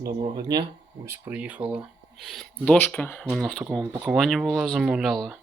Доброго дня. Ось приїхала дошка. Вона в такому пакуванні була, замовляла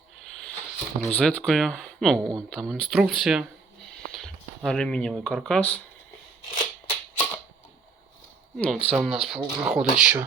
розеткою. Ну, вон там інструкція. Алюмінієвий каркас. Ну, це у нас виходить, що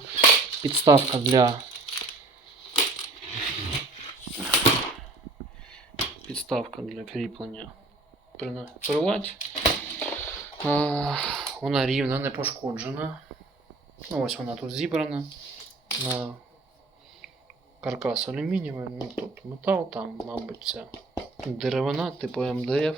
підставка для. Підставка для кріплення приладь. Вона рівна, не пошкоджена. Ну, ось вона тут зібрана на каркас алюмінієвий, ну тут метал, там, мабуть, це деревина, типу МДФ,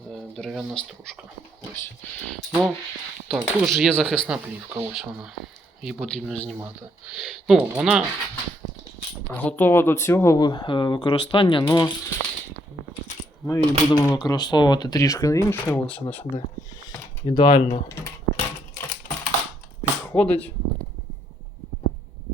е, дерев'яна стружка. Ось. Ну, так, тут ж є захисна плівка, ось вона. Її потрібно знімати. Ну, вона готова до цього е, використання, але ми її будемо використовувати трішки інше. Ось вона сюди ідеально підходить.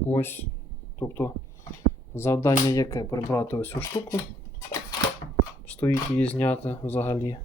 Ось. Тобто завдання яке? Прибрати ось цю штуку. Стоїть її зняти взагалі.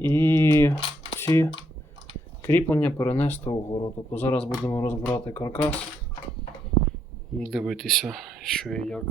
І ці кріплення перенести вгору. Тобто зараз будемо розбирати каркас і дивитися, що і як.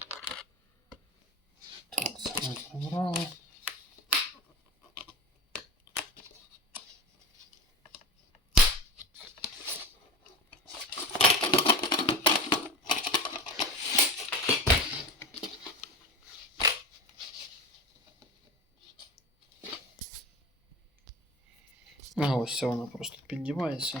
А ось це вона просто піддівається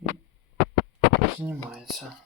і знімається.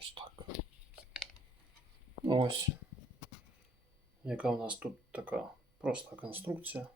Ось так. Ось. Яка у нас тут така проста конструкція.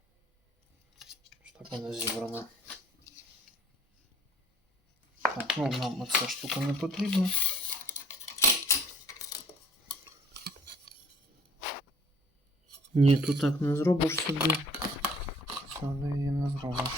Ось так вона зібрана. Так, ну нам оця штука не потрібна. Ні, тут так не зробиш собі. Сюди її не зробиш.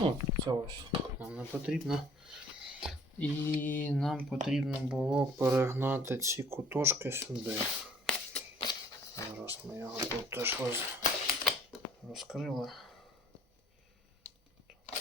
Ну, це ось нам не потрібно. І нам потрібно було перегнати ці кутошки сюди. Зараз ми його тут теж розкрили.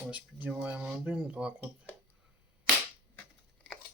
Ось піддіваємо один, два кути.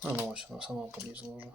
А ну ось вона сама полізла вже.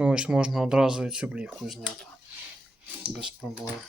Ну ось можна одразу і цю плівку зняти. Без проблем.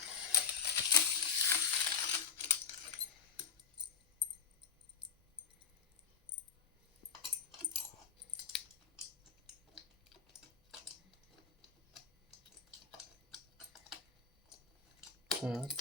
Так.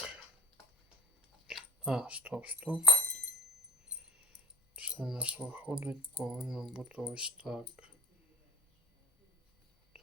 А, стоп, стоп. Це у нас виходить, повинно бути ось так.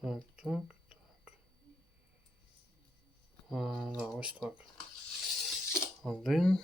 Так, так, так. А, да, ось так. Один.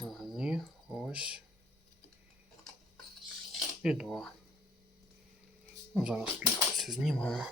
А, ні, ось. І два. Ну, зараз плівку цю знімемо.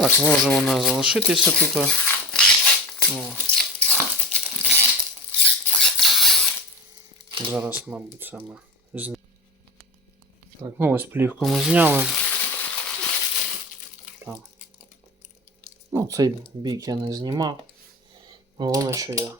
Так, може вона залишитися тут. О. Зараз, мабуть, саме зні... Так, ну ось плівку ми зняли. Ну, цей бік я не знімав. Головне, що я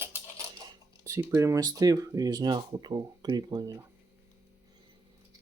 ці перемістив і зняв оту кріплення.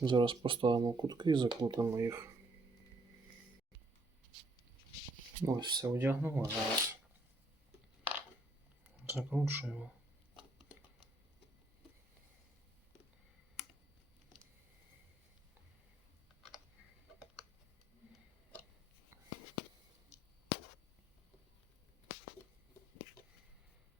Зараз поставимо кутки, закрутимо їх. Ось все одягнуло зараз. Закручуємо.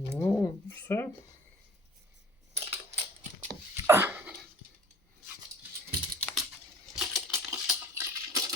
Ну, все.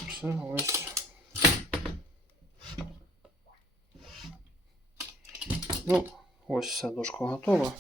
Все, ось. Ну, ось вся дошка готова.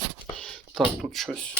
Так, тут щось.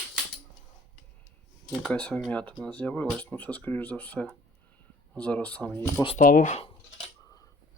Якась вим'ятина з'явилась, ну це, скоріш за все, зараз сам її поставив.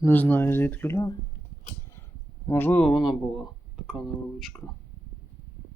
Не знаю звідки. Можливо, вона була така невеличка.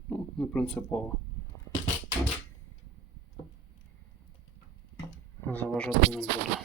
Ну, не принципово. Заважати не буду.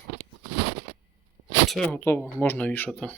Все готово, можна вішати.